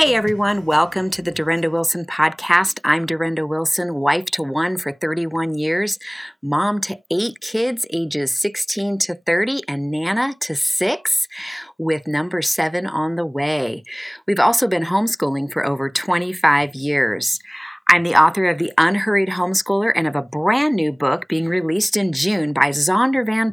Hey everyone, welcome to the Durenda Wilson podcast. I'm Durenda Wilson, wife to one for 31 years, mom to eight kids ages 16 to 30, and Nana to six, with number seven on the way. We've also been homeschooling for over 25 years. I'm the author of The Unhurried Homeschooler and of a brand new book being released in June by Zondervan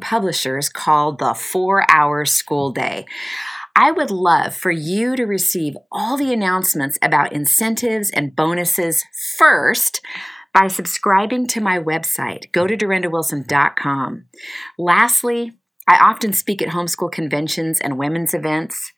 Publishers called The Four Hour School Day. I would love for you to receive all the announcements about incentives and bonuses first by subscribing to my website. Go to durendawilson.com. Lastly, I often speak at homeschool conventions and women's events.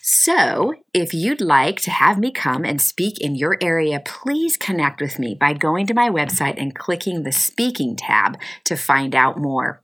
So, if you'd like to have me come and speak in your area, please connect with me by going to my website and clicking the speaking tab to find out more.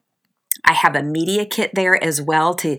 I have a media kit there as well to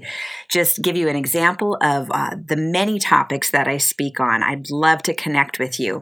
just give you an example of uh, the many topics that I speak on. I'd love to connect with you.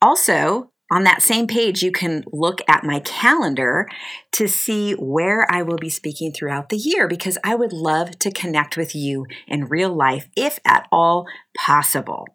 Also, on that same page, you can look at my calendar to see where I will be speaking throughout the year because I would love to connect with you in real life if at all possible.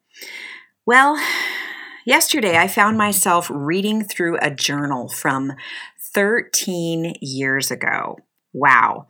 Well, yesterday I found myself reading through a journal from 13 years ago. Wow.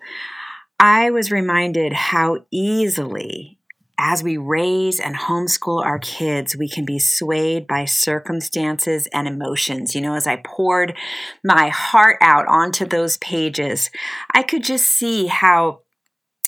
I was reminded how easily, as we raise and homeschool our kids, we can be swayed by circumstances and emotions. You know, as I poured my heart out onto those pages, I could just see how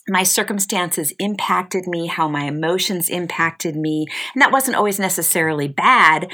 my circumstances impacted me, how my emotions impacted me. And that wasn't always necessarily bad,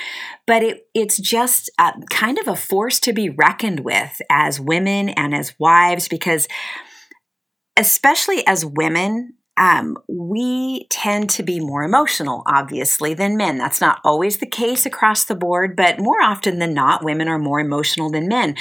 but it, it's just uh, kind of a force to be reckoned with as women and as wives, because especially as women, um, we tend to be more emotional, obviously, than men. That's not always the case across the board, but more often than not, women are more emotional than men.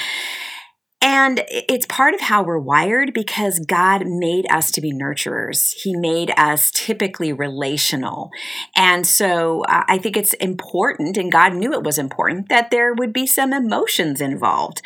And it's part of how we're wired because God made us to be nurturers. He made us typically relational. And so uh, I think it's important, and God knew it was important, that there would be some emotions involved.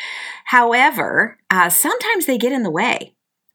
However, uh, sometimes they get in the way.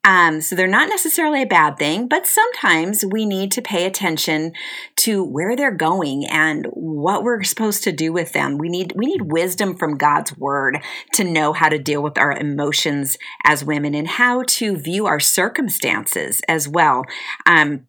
Um, so they're not necessarily a bad thing, but sometimes we need to pay attention to where they're going and what we're supposed to do with them. We need we need wisdom from God's word to know how to deal with our emotions as women and how to view our circumstances as well. Um,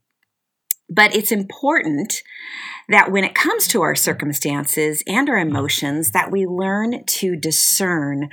but it's important that when it comes to our circumstances and our emotions, that we learn to discern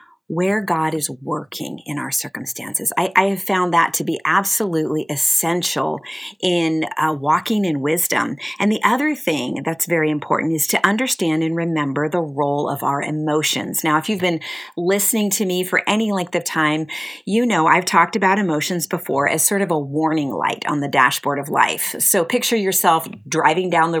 where God is working in our circumstances. I, I, have found that to be absolutely essential in uh, walking in wisdom. And the other thing that's very important is to understand and remember the role of our emotions. Now, if you've been listening to me for any length of time, you know I've talked about emotions before as sort of a warning light on the dashboard of life. So picture yourself driving down the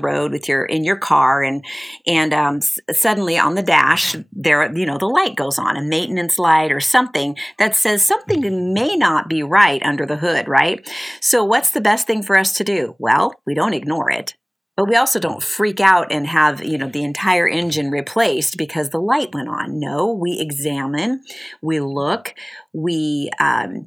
road with your in your car, and and um, suddenly on the dash there, you know, the light goes on, and maintenance maintenance light or something that says something may not be right under the hood, right? So, what's the best thing for us to do? Well, we don't ignore it. But we also don't freak out and have, you know, the entire engine replaced because the light went on. No, we examine, we look, we um,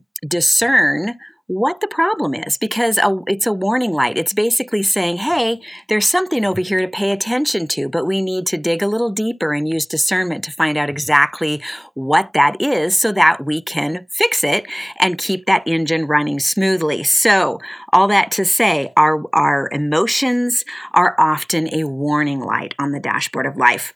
discern what the problem is because a, it's a warning light. It's basically saying, hey, there's something over here to pay attention to, but we need to dig a little deeper and use discernment to find out exactly what that is so that we can fix it and keep that engine running smoothly. So, all that to say, our, our emotions are often a warning light on the dashboard of life.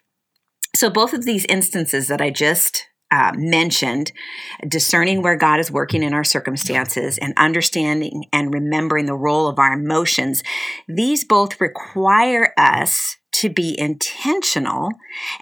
So, both of these instances that I just uh, mentioned, discerning where God is working in our circumstances and understanding and remembering the role of our emotions, these both require us to be intentional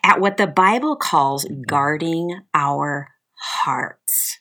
at what the Bible calls guarding our hearts.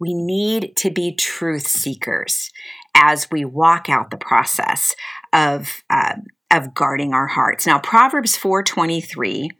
We need to be truth seekers as we walk out the process of, uh, of guarding our hearts. Now, Proverbs 423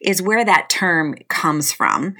is where that term comes from.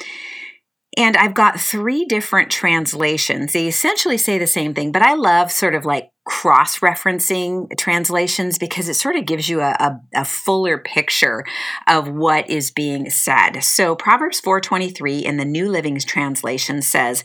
And I've got three different translations. They essentially say the same thing, but I love sort of like cross referencing translations because it sort of gives you a, a, a, fuller picture of what is being said. So Proverbs 4:23 in the New Living Translation says,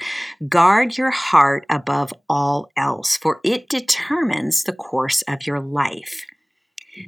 "Guard your heart above all else, for it determines the course of your life."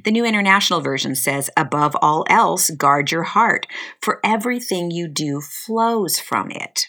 The New International Version says, above all else, guard your heart, for everything you do flows from it.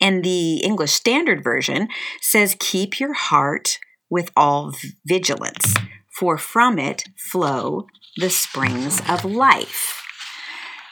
And the English Standard Version says, keep your heart with all vigilance, for from it flow the springs of life.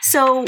So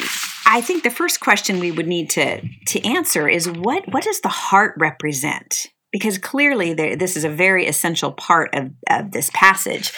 I think the first question we would need to, to answer is what, what does the heart represent? Because clearly there, this is a very essential part of, of this passage.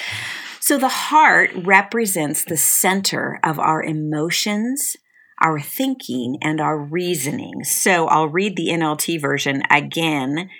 So the heart represents the center of our emotions, our thinking, and our reasoning. So I'll read the NLT version again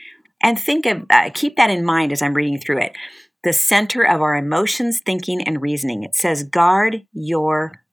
and think of, uh, keep that in mind as I'm reading through it. The center of our emotions, thinking, and reasoning. It says, guard your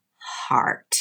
heart.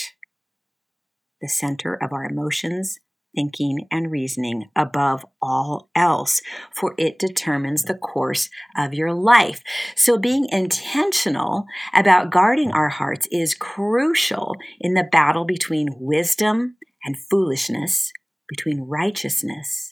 The center of our emotions, thinking, and reasoning above all else, for it determines the course of your life. So, being intentional about guarding our hearts is crucial in the battle between wisdom and foolishness, between righteousness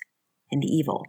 and evil.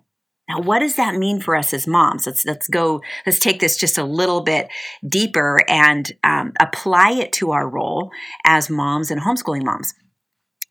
Now, what does that mean for us as moms? Let's let's go. Let's take this just a little bit deeper and um, apply it to our role as moms and homeschooling moms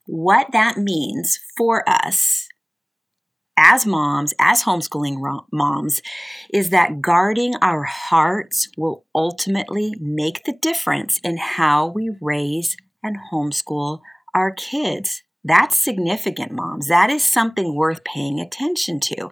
what that means for us as moms, as homeschooling moms, is that guarding our hearts will ultimately make the difference in how we raise and homeschool our kids. That's significant, moms. That is something worth paying attention to.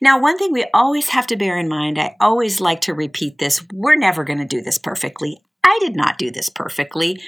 Now, one thing we always have to bear in mind, I always like to repeat this we're never going to do this perfectly. I did not do this perfectly.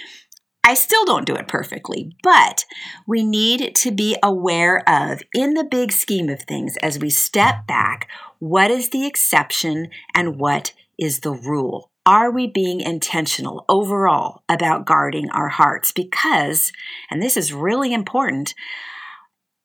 I still don't do it perfectly, but we need to be aware of, in the big scheme of things, as we step back, what is the exception and what is the rule? Are we being intentional overall about guarding our hearts? Because, and this is really important,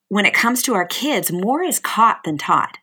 when it comes to our kids, more is caught than taught.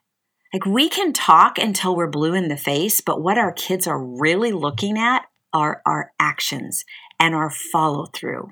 Like we can talk until we're blue in the face, but what our kids are really looking at are our actions and our follow through.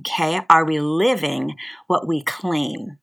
Okay, are we living what we claim?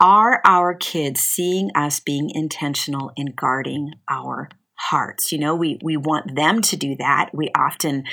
Are our kids seeing us being intentional in guarding our hearts? You know, we, we want them to do that. We often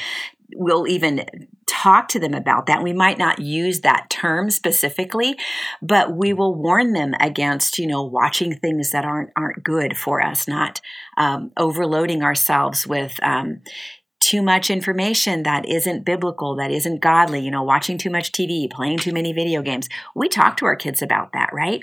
will even talk to them about that. We might not use that term specifically, but we will warn them against, you know, watching things that aren't aren't good for us, not um, overloading ourselves with, um, too much information that isn't biblical, that isn't godly, you know, watching too much TV, playing too many video games. We talk to our kids about that, right?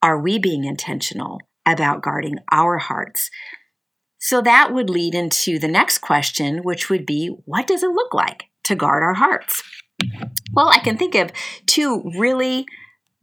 Are we being intentional about guarding our hearts? So that would lead into the next question, which would be what does it look like to guard our hearts? Well, I can think of two really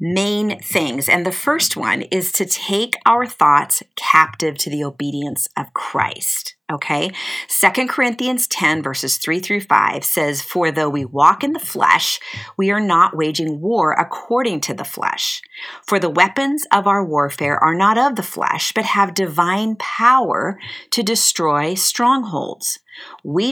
main things. And the first one is to take our thoughts captive to the obedience of Christ. Okay. Second Corinthians 10, verses 3 through 5 says, For though we walk in the flesh, we are not waging war according to the flesh. For the weapons of our warfare are not of the flesh, but have divine power to destroy strongholds. We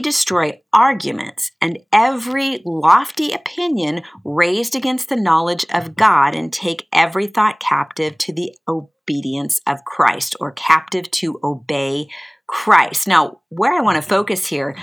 destroy arguments and every lofty opinion raised against the knowledge of God and take every thought captive to the obedience of Christ or captive to obey Christ. Now, where I want to focus here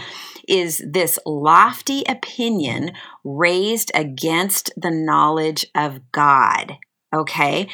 is this lofty opinion raised against the knowledge of God. Okay.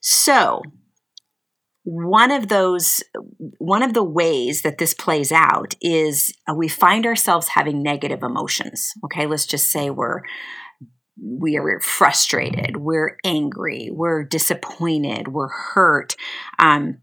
So, one of those one of the ways that this plays out is uh, we find ourselves having negative emotions okay let's just say we're we are frustrated we're angry we're disappointed we're hurt um,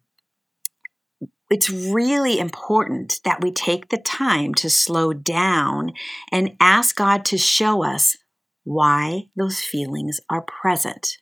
it's really important that we take the time to slow down and ask God to show us why those feelings are present.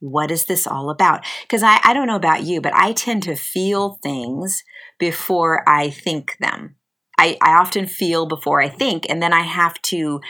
What is this all about? Because I, I don't know about you, but I tend to feel things before I think them. I, I often feel before I think, and then I have to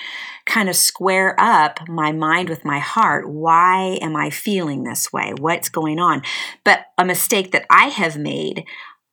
kind of square up my mind with my heart. Why am I feeling this way? What's going on? But a mistake that I have made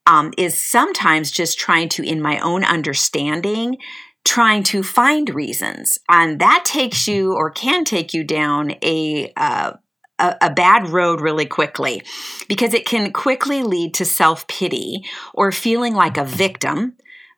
um, is sometimes just trying to, in my own understanding, trying to find reasons. And that takes you or can take you down a, uh, a, a bad road really quickly because it can quickly lead to self pity or feeling like a victim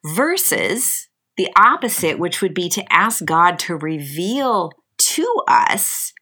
versus the opposite, which would be to ask God to reveal to us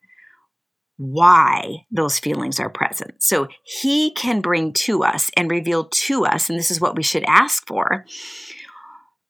why those feelings are present. So he can bring to us and reveal to us, and this is what we should ask for.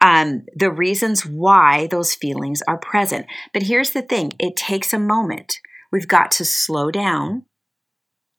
Um, the reasons why those feelings are present. But here's the thing it takes a moment. We've got to slow down.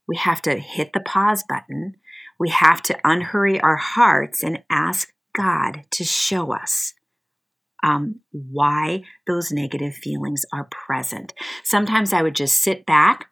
We have to hit the pause button. We have to unhurry our hearts and ask God to show us um, why those negative feelings are present. Sometimes I would just sit back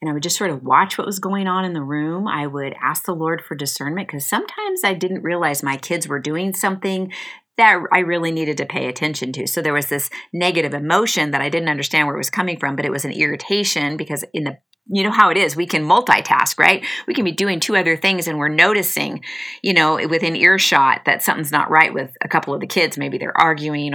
and I would just sort of watch what was going on in the room. I would ask the Lord for discernment because sometimes I didn't realize my kids were doing something that I really needed to pay attention to. So there was this negative emotion that I didn't understand where it was coming from, but it was an irritation because in the you know how it is we can multitask right we can be doing two other things and we're noticing you know within earshot that something's not right with a couple of the kids maybe they're arguing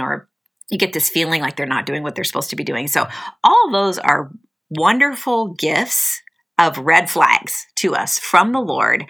or you get this feeling like they're not doing what they're supposed to be doing so all those are wonderful gifts of red flags to us from the Lord.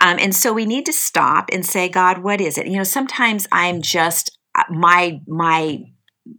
Um, and so we need to stop and say, God, what is it? You know, sometimes I'm just uh, my my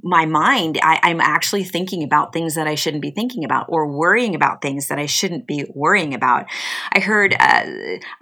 my mind I, i'm actually thinking about things that i shouldn't be thinking about or worrying about things that i shouldn't be worrying about. I heard uh,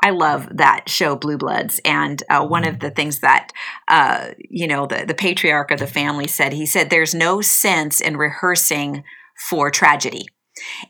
i love that show blue bloods and uh, one of the things that uh, you know the, the patriarch of the family said he said there's no sense in rehearsing for tragedy.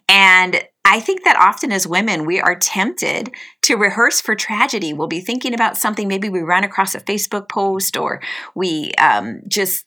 And I think that often as women, we are tempted to rehearse for tragedy. We'll be thinking about something, maybe we run across a Facebook post or we um, just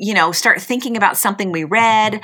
you know, start thinking about something we read,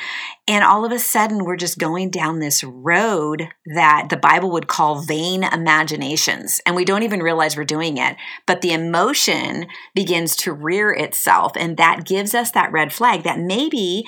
and all of a sudden we're just going down this road that the Bible would call vain imaginations. And we don't even realize we're doing it. But the emotion begins to rear itself, and that gives us that red flag that maybe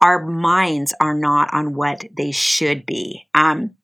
our minds are not on what they should be. Um,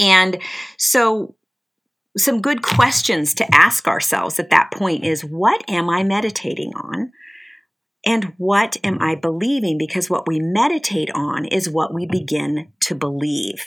and so, some good questions to ask ourselves at that point is what am I meditating on? And what am I believing? Because what we meditate on is what we begin to believe.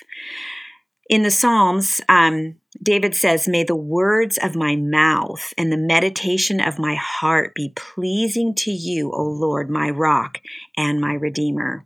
In the Psalms, um, David says, May the words of my mouth and the meditation of my heart be pleasing to you, O Lord, my rock and my redeemer.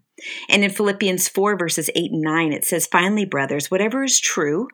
And in Philippians 4, verses 8 and 9, it says, Finally, brothers, whatever is true,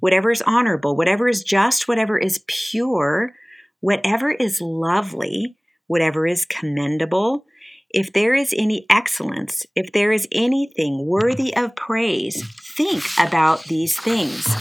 whatever is honorable, whatever is just, whatever is pure, whatever is lovely, whatever is commendable, if there is any excellence, if there is anything worthy of praise, think about these things.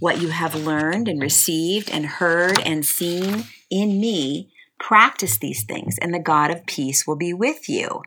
What you have learned and received and heard and seen in me, practice these things, and the God of peace will be with you.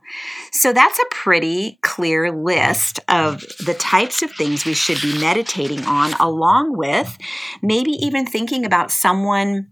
So that's a pretty clear list of the types of things we should be meditating on, along with maybe even thinking about someone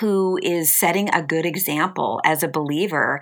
who is setting a good example as a believer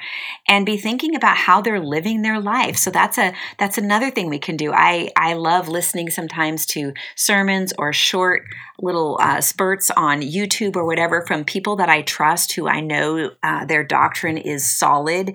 and be thinking about how they're living their life. So that's a that's another thing we can do. I i love listening sometimes to sermons or short little uh, spurts on youtube or whatever from people that i trust who i know uh, their doctrine is solid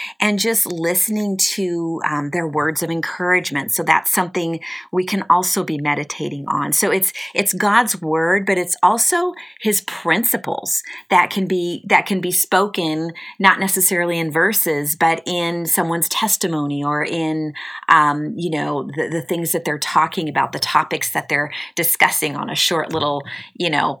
and just listening to um, their words of encouragement. So that's something we can also be meditating on. So it's it's god's word but it's also his principles that can be that can be spoken not necessarily in verses but in someone's testimony or in um, you know the, the things that they're talking about the topics that they're discussing on a short little you know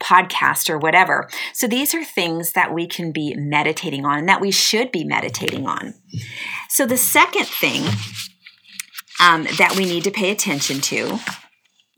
podcast or whatever so these are things that we can be meditating on and that we should be meditating on so the second thing um, that we need to pay attention to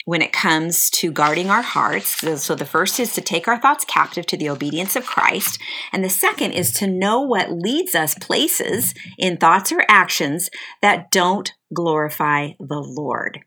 when it comes to guarding our hearts. So, the first is to take our thoughts captive to the obedience of Christ. And the second is to know what leads us places in thoughts or actions that don't glorify the Lord.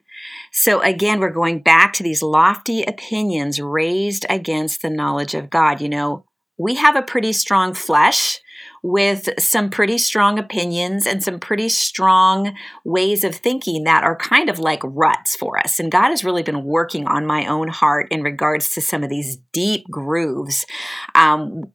So, again, we're going back to these lofty opinions raised against the knowledge of God. You know, we have a pretty strong flesh with some pretty strong opinions and some pretty strong ways of thinking that are kind of like ruts for us. And God has really been working on my own heart in regards to some of these deep grooves. Um,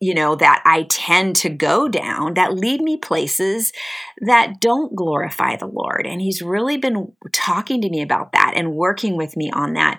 you know, that I tend to go down that lead me places that don't glorify the Lord. And He's really been talking to me about that and working with me on that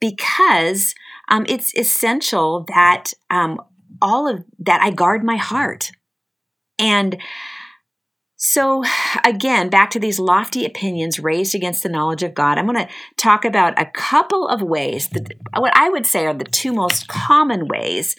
because um, it's essential that um, all of that, I guard my heart. And so, again, back to these lofty opinions raised against the knowledge of God, I'm going to talk about a couple of ways that what I would say are the two most common ways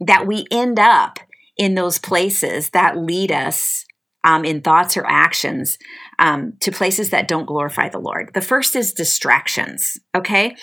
that we end up in those places that lead us um, in thoughts or actions um, to places that don't glorify the Lord. The first is distractions, okay?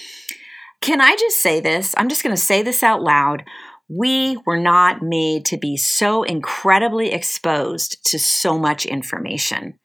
Can I just say this? I'm just going to say this out loud. We were not made to be so incredibly exposed to so much information.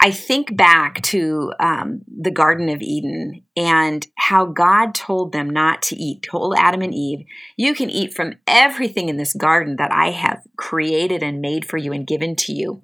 I think back to um, the Garden of Eden and how God told them not to eat, told Adam and Eve, You can eat from everything in this garden that I have created and made for you and given to you,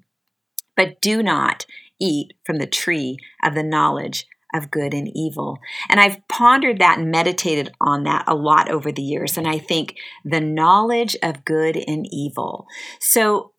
but do not eat from the tree of the knowledge of good and evil. And I've pondered that and meditated on that a lot over the years. And I think the knowledge of good and evil. So,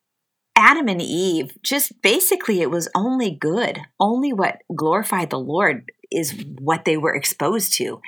Adam and Eve, just basically, it was only good. Only what glorified the Lord is what they were exposed to.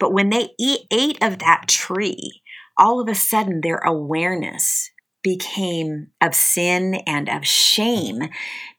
But when they eat, ate of that tree, all of a sudden their awareness became of sin and of shame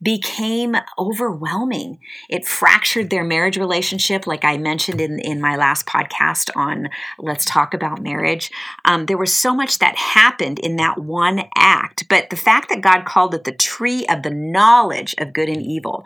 became overwhelming. It fractured their marriage relationship, like I mentioned in, in my last podcast on Let's Talk About Marriage. Um, there was so much that happened in that one act. But the fact that God called it the tree of the knowledge of good and evil,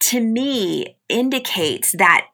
to me, indicates that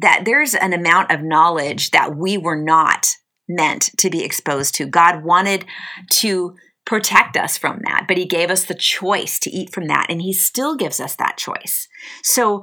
that there's an amount of knowledge that we were not meant to be exposed to. God wanted to protect us from that, but He gave us the choice to eat from that, and He still gives us that choice. So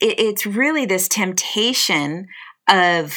it, it's really this temptation of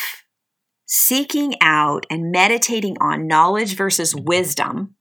seeking out and meditating on knowledge versus wisdom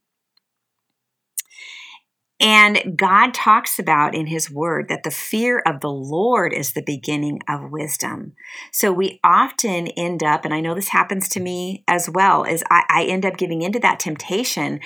and God talks about in his word that the fear of the Lord is the beginning of wisdom. So we often end up, and I know this happens to me as well, is I, I, end up giving into that temptation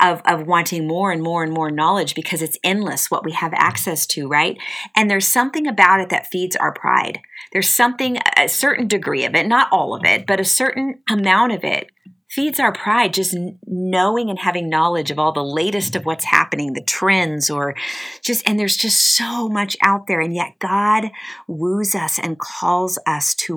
of, of wanting more and more and more knowledge because it's endless what we have access to, right? And there's something about it that feeds our pride. There's something, a certain degree of it, not all of it, but a certain amount of it feeds our pride just knowing and having knowledge of all the latest of what's happening the trends or just and there's just so much out there. And yet god woos us and calls us to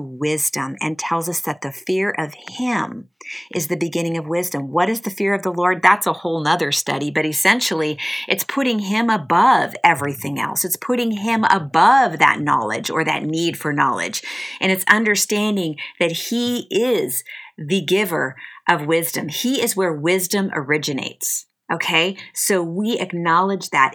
wisdom and tells us that the fear of him is the beginning of wisdom. What is the fear of the lord? That's a whole nother study but essentially it's putting him above everything else. It's putting him above that knowledge or that need for knowledge. And it's understanding that he is the giver of wisdom. He is where wisdom originates. Okay, so we acknowledge that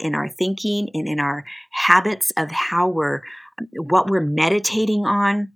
in our thinking and in our habits of how we're, what we're meditating on.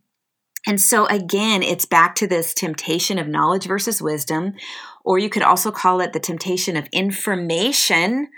And so again, it's back to this temptation of knowledge versus wisdom, or you could also call it the temptation of information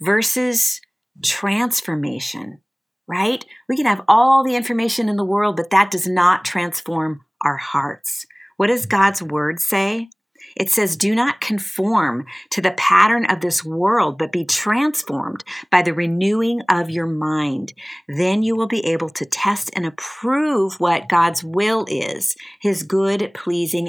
versus transformation, right? We can have all the information in the world, but that does not transform our hearts. What does God's word say? It says, Do not conform to the pattern of this world, but be transformed by the renewing of your mind. Then you will be able to test and approve what God's will is, his good, pleasing,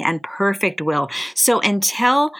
and perfect will. So until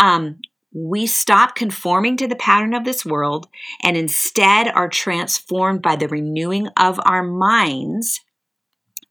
um, we stop conforming to the pattern of this world and instead are transformed by the renewing of our minds,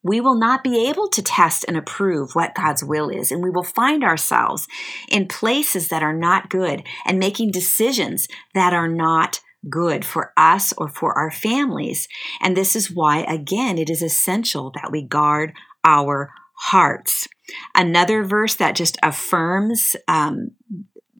we will not be able to test and approve what God's will is. And we will find ourselves in places that are not good and making decisions that are not good for us or for our families. And this is why, again, it is essential that we guard our hearts. Another verse that just affirms um,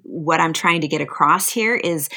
what I'm trying to get across here is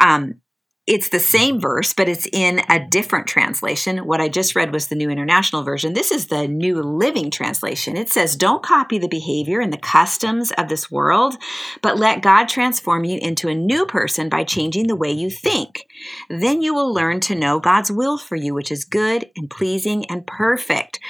um, it's the same verse, but it's in a different translation. What I just read was the New International Version. This is the New Living Translation. It says, Don't copy the behavior and the customs of this world, but let God transform you into a new person by changing the way you think. Then you will learn to know God's will for you, which is good and pleasing and perfect.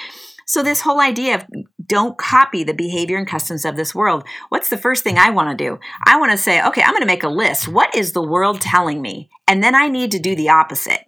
So, this whole idea of don't copy the behavior and customs of this world, what's the first thing I want to do? I want to say, okay, I'm going to make a list. What is the world telling me? And then I need to do the opposite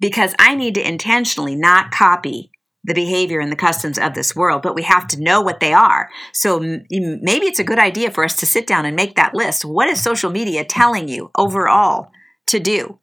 because I need to intentionally not copy the behavior and the customs of this world, but we have to know what they are. So maybe it's a good idea for us to sit down and make that list. What is social media telling you overall to do?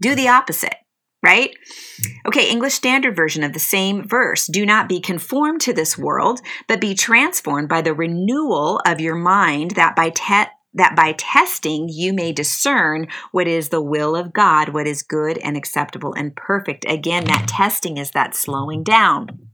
Do the opposite right? Okay, English Standard Version of the same verse. Do not be conformed to this world, but be transformed by the renewal of your mind, that by te- that by testing you may discern what is the will of God, what is good and acceptable and perfect. Again, that testing is that slowing down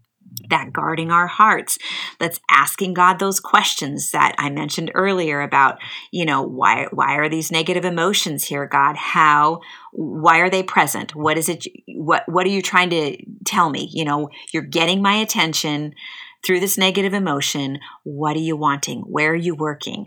that guarding our hearts that's asking god those questions that i mentioned earlier about you know why why are these negative emotions here god? How why are they present? What is it what what are you trying to tell me? You know you're getting my attention through this negative emotion. What are you wanting? Where are you working?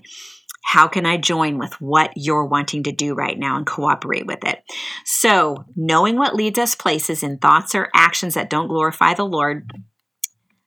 How can I join with what you're wanting to do right now and cooperate with it? So, knowing what leads us places in thoughts or actions that don't glorify the Lord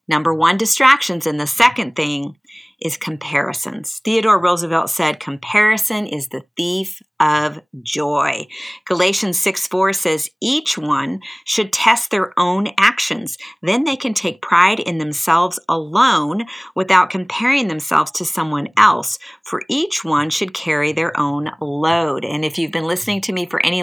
Number one, distractions. And the second thing is comparisons. Theodore Roosevelt said, Comparison is the thief of joy. Galatians 6 4 says, Each one should test their own actions. Then they can take pride in themselves alone without comparing themselves to someone else, for each one should carry their own load. And if you've been listening to me for any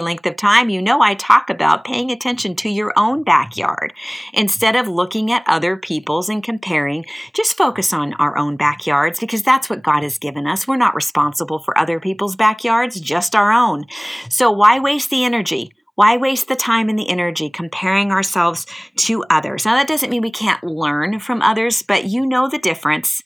length of time, you know I talk about paying attention to your own backyard. Instead of looking at other people's and comparing, just focus on our own backyards because that's what God has given us. We're not responsible for other people's backyards, just our own. So why waste the energy? Why waste the time and the energy comparing ourselves to others? Now, that doesn't mean we can't learn from others, but you know the difference.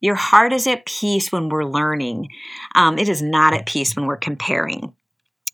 Your heart is at peace when we're learning. Um, it is not at peace when we're comparing.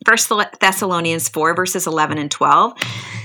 First Thessalonians 4, verses 11 and 12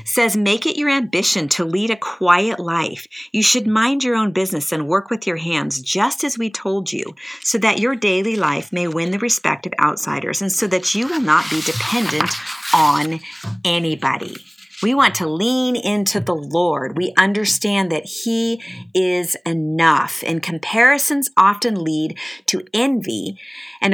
says, Make it your ambition to lead a quiet life. You should mind your own business and work with your hands, just as we told you, so that your daily life may win the respect of outsiders and so that you will not be dependent on anybody. We want to lean into the Lord. We understand that He is enough. And comparisons often lead to envy. And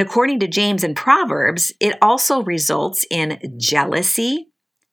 according to James and Proverbs, it also results in jealousy,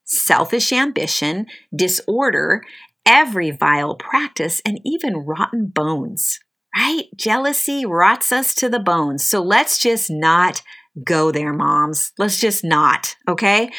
selfish ambition, disorder, every vile practice, and even rotten bones. Right? Jealousy rots us to the bones. So let's just not go there, moms. Let's just not, okay?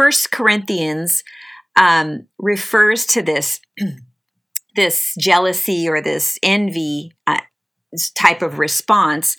First Corinthians um, refers to this this jealousy or this envy uh, type of response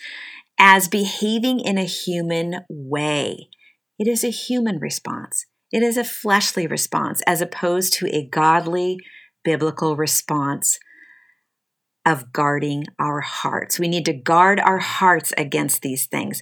as behaving in a human way. It is a human response. It is a fleshly response as opposed to a godly biblical response of guarding our hearts. We need to guard our hearts against these things.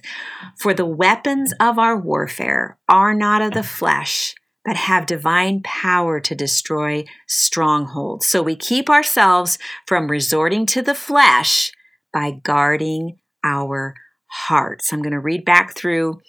For the weapons of our warfare are not of the flesh, but have divine power to destroy strongholds. So we keep ourselves from resorting to the flesh by guarding our hearts. I'm going to read back through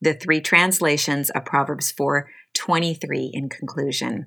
the three translations of Proverbs 4 23 in conclusion.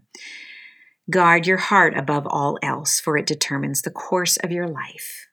Guard your heart above all else, for it determines the course of your life.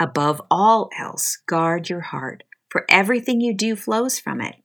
Above all else, guard your heart, for everything you do flows from it.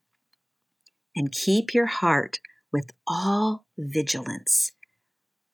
And keep your heart with all vigilance,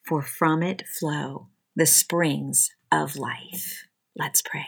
for from it flow the springs of life. Let's pray.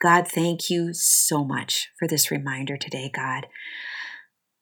God, thank you so much for this reminder today, God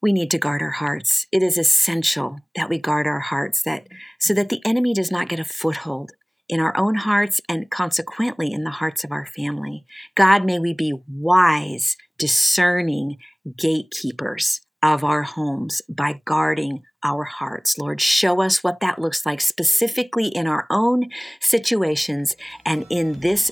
we need to guard our hearts. It is essential that we guard our hearts that so that the enemy does not get a foothold in our own hearts and consequently in the hearts of our family. God, may we be wise, discerning gatekeepers of our homes by guarding our hearts. Lord, show us what that looks like specifically in our own situations and in this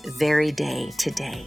very day today.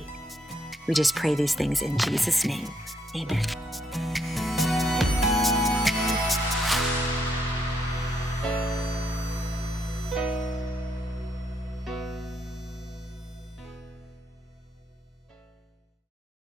We just pray these things in Jesus' name. Amen.